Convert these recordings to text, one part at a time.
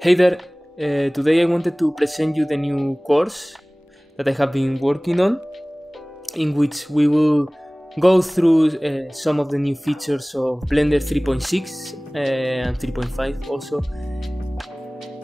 Hey there, uh, today I wanted to present you the new course that I have been working on, in which we will go through uh, some of the new features of Blender 3.6 uh, and 3.5 also.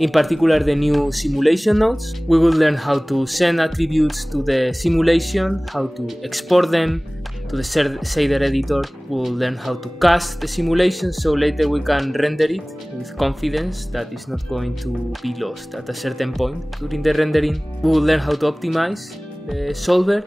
In particular, the new simulation nodes. We will learn how to send attributes to the simulation, how to export them to the shader editor. We'll learn how to cast the simulation so later we can render it with confidence that it's not going to be lost at a certain point during the rendering. We will learn how to optimize the solver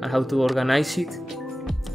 and how to organize it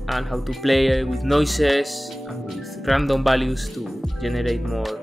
and how to play with noises and with random values to generate more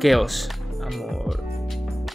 chaos and more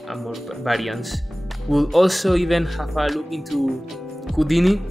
and more variance. We'll also even have a look into Houdini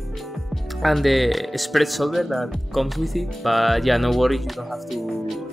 and the spread solver that comes with it. But yeah, no worries, you don't have to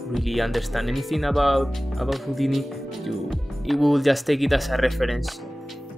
really understand anything about about Houdini. You it will just take it as a reference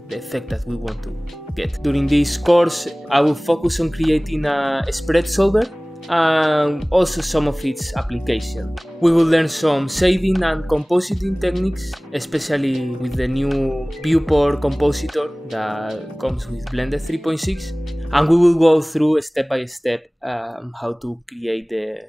the effect that we want to get. During this course, I will focus on creating a spread solver and also some of its application. We will learn some shading and compositing techniques, especially with the new viewport compositor that comes with Blender 3.6 and we will go through step by step um, how to create the,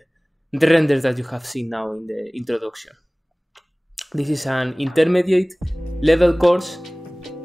the renders that you have seen now in the introduction. This is an intermediate level course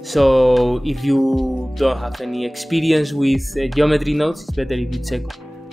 so if you don't have any experience with uh, geometry nodes, it's better if you check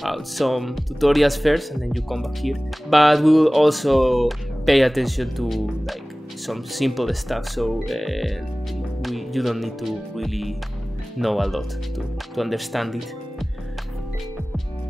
out some tutorials first and then you come back here. But we will also pay attention to like some simple stuff, so uh, we you don't need to really know a lot to, to understand it.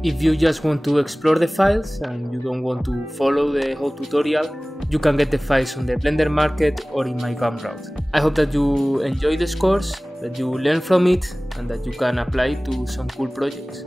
If you just want to explore the files and you don't want to follow the whole tutorial, you can get the files on the Blender Market or in my Gumroad. I hope that you enjoy this course, that you learn from it, and that you can apply to some cool projects.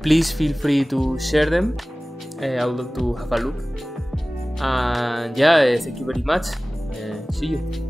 Please feel free to share them. Uh, I would love to have a look. And yeah, thank you very much. Uh, see you.